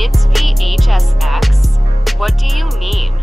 It's VHSX? What do you mean?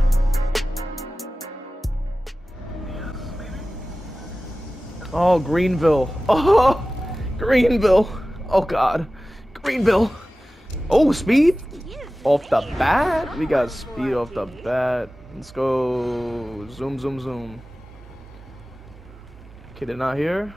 Oh, Greenville. Oh, Greenville. Oh, God. Greenville. Oh, speed? Off the bat? We got speed off the bat. Let's go. Zoom, zoom, zoom. Okay, they're not here.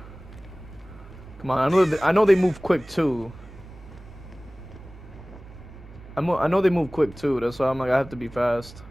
Come on, I know they, I know they move quick too. I I know they move quick too. That's why I'm like I have to be fast.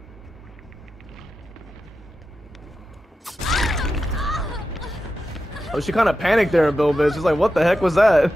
Oh, she kind of panicked there a little bit. She's like, "What the heck was that?"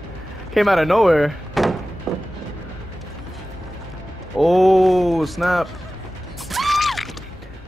Came out of nowhere. Oh snap!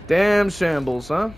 Damn shambles, huh?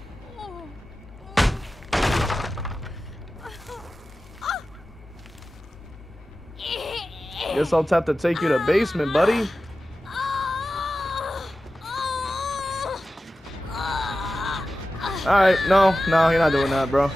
Guess I'll have to take you to basement, buddy. Alright, no, no, you're not doing that, bro.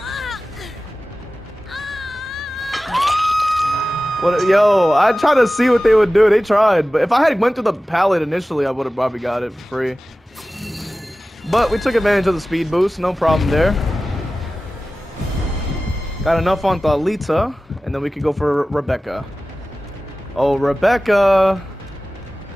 What, yo, I tried to see what they would do. They tried, but if I had went through the pallet initially, I would have probably got it for free. But we took advantage of the speed boost, no problem there. Got enough on Thalita, and then we could go for Rebecca. Oh, Rebecca.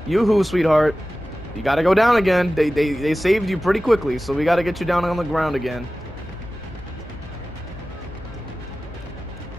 Yoo-hoo, sweetheart. You gotta go down again. They, they, they saved you pretty quickly, so we gotta get you down on the ground again.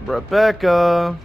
Rebecca.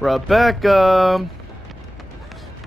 Rebecca.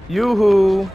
Yoo-hoo.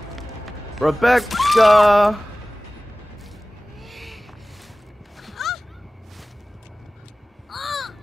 Rebecca.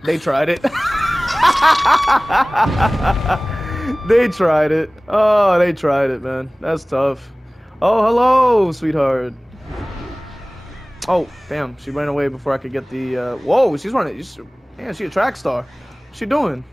They tried it. they tried it. Oh, they tried it, man. That's tough. Oh, hello, sweetheart. Oh, damn. She ran away before I could get the... Uh... Whoa, she's running. She's... Man, she a track star. What's she doing?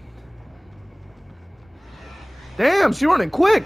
Damn, she running quick.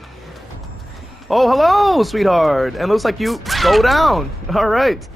Oh, hello, sweetheart. And looks like you go down. All right.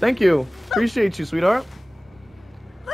Thank you. Appreciate you, sweetheart.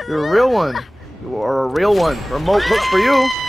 You're a real one. You are a real one. Remote hook for you.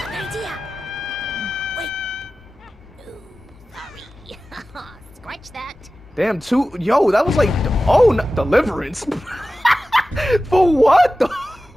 Damn, two. Yo, that was like. Oh, no, deliverance. for what?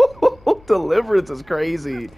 deliverance is crazy.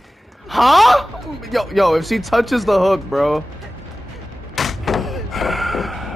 Huh? Yo, yo, if she touches the hook, bro.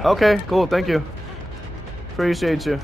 Okay, cool. Thank you. Appreciate you.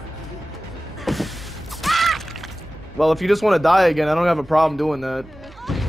Well, if you just want to die again, I don't have a problem doing that.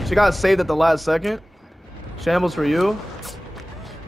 She got saved at the last second. Shambles for you.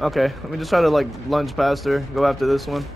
Okay, let me just try to like lunge past her. Go after this one.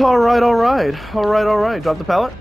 Alright, alright. Alright, alright. Drop the pallet.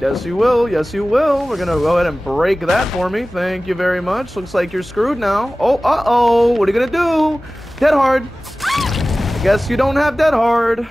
Yes, you will. Yes, you will. We're gonna go ahead and break that for me. Thank you very much. Looks like you're screwed now. Oh, uh-oh. What are you gonna do? Dead hard. I guess you don't have dead hard.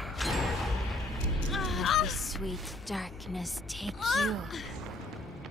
Let the sweet darkness take you.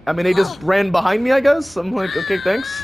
I mean, they just ran behind me, I guess. I'm like, okay, thanks.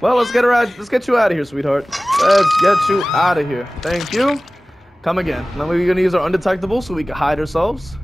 Well, let's get her out. Let's get you out of here, sweetheart. Let's get you out of here. Thank you. Come again. Now we're gonna use our undetectable so we can hide ourselves.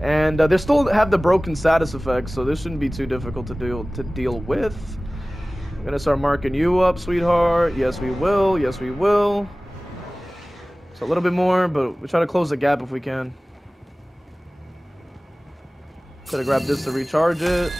And uh, they still have the broken status effect, so this shouldn't be too difficult to deal to deal with. I'm gonna start marking you up, sweetheart. Yes, we will. Yes, we will. So a little bit more, but we try to close the gap if we can. Gotta grab this to recharge it.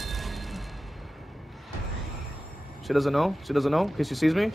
She doesn't know. She doesn't know in case she sees me.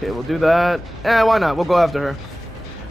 Okay, we'll do that. Eh, why not? We'll go after her.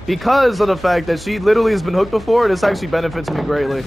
Because of the fact that she literally has been hooked before, this actually benefits me greatly.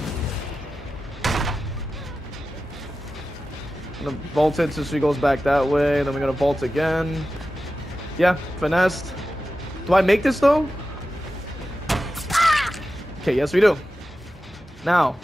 I'm gonna vault it so she goes back that way. Then we're gonna vault again. Yeah, finessed. Do I make this though? Okay, yes we do. Now,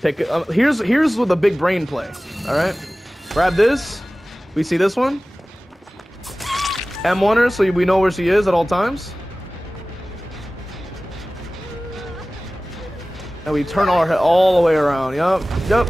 pick. Uh, here's here's with the big brain play. All right, grab this. We see this one. M1 her so we know where she is at all times. And we turn our head all the way around. Yup, yup.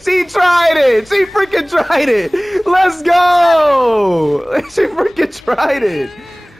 she tried it. She freaking tried it. Let's go. She freaking tried it.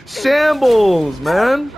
Shambles, man.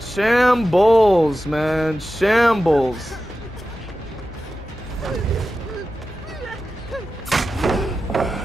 Shambles, man. Shambles.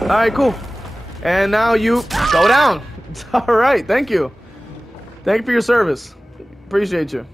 Alright, cool. And now you go down. Alright, thank you. Thank you for your service. Appreciate you.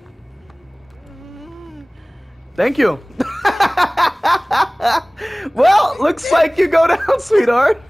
Thank you. well, looks like you go down, sweetheart.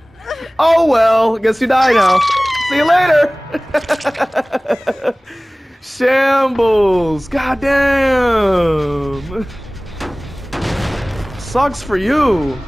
Oh well, guess you die now. See you later. Shambles. Goddamn. Sucks for you.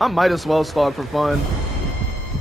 I might as well stalk for fun.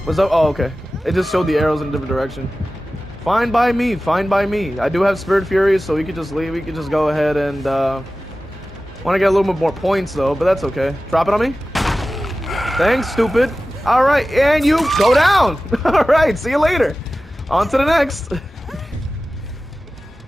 Was that? Oh, okay. It just showed the arrows in a different direction. Fine by me. Fine by me. I do have Spirit Fury, so we could just leave. We could just go ahead and uh, want to get a little bit more points though, but that's okay. Drop it on me. Thanks, stupid. All right, and you go down. All right, see you later. On to the next.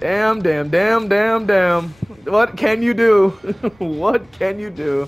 Damn, damn, damn, damn, damn. What can you do? what can you do?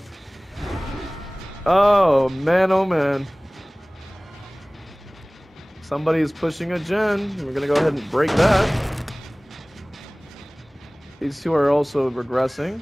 Oh, man, oh, man. Somebody is pushing a gen. We're going to go ahead and break that. These two are also regressing.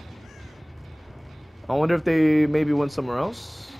I wonder if they maybe went somewhere else.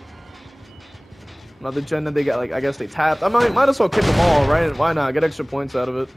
Another gen that they got, like, I guess they tapped. I might, might as well kick them all, right? Why not? Get extra points out of it.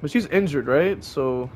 But she's injured, right? So...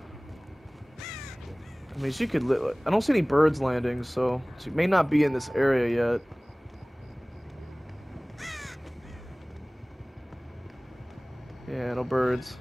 I mean, she could. Li I don't see any birds landing, so she may not be in this area yet. Yeah, no birds.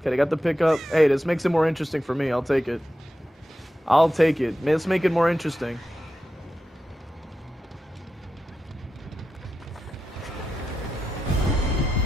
Okay, they got the pickup. Hey, this makes it more interesting for me. I'll take it. I'll take it. Let's make it more interesting.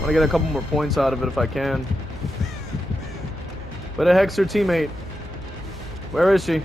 Want to get a couple more points out of it if I can. Where the heck's her teammate? Where is she?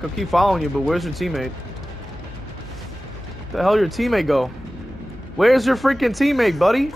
I'll keep following you, but where's your teammate? The hell your teammate go? Where's your freaking teammate, buddy?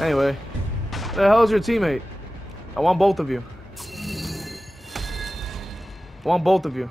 Anyway, the hell's your teammate? I want both of you. I want both of you.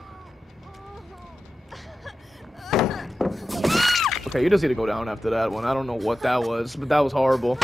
Okay, you just need to go down after that one. I don't know what that was, but that was horrible.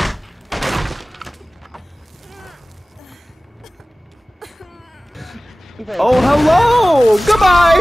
Oh, hello! Goodbye!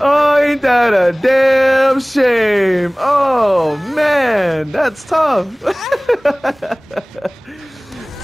oh, ain't that a damn shame? Oh, man, that's tough.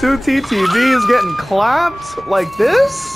Two TTVs getting clapped like this?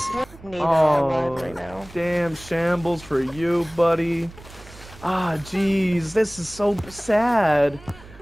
Need Oh, right now. damn shambles for you, buddy. Ah, jeez, this is so sad.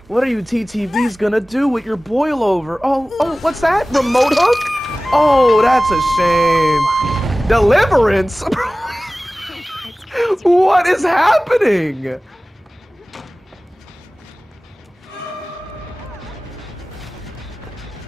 What are you TTVs gonna do with your boil over? Oh, oh, what's that? Remote hook? Oh, that's a shame. Deliverance? what is happening?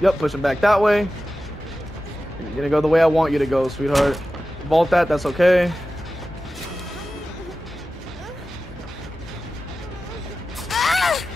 Yep, push him back that way. You're gonna go the way I want you to go, sweetheart. Vault that, that's okay.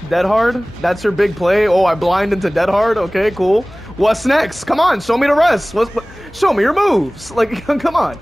Dead hard? That's your big play? Oh, I blind into dead hard? Okay, cool. What's next? Come on, show me the rest. What's, what, show me your moves. Like, come on.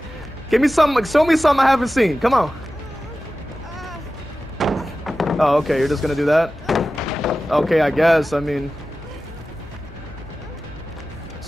Give me some, like, show me something I haven't seen. Come on. Oh, okay, you're just gonna do that? Okay, I guess, I mean...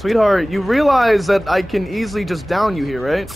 Sweetheart, you realize that I can easily just down you here, right?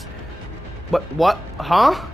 But, what? Huh?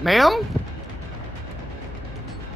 Ma'am?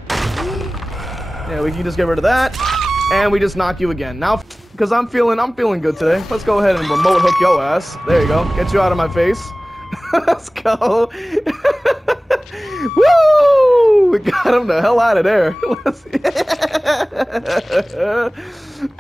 Yeah, we can just get rid of that. And we just knock you again. Now, because I'm feeling, I'm feeling good today. Let's go ahead and remote hook your ass. There you go. Get you out of my face. Let's go. Woo! We got him the hell out of there.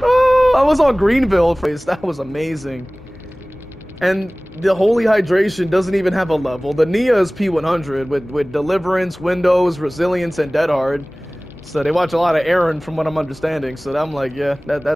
oh, I was on Greenville face. That was amazing. And the Holy Hydration doesn't even have a level. The Nea is P100 with, with Deliverance, Windows, Resilience, and Dead Hard. So they watch a lot of Aaron from what I'm understanding. So I'm like, yeah, that, that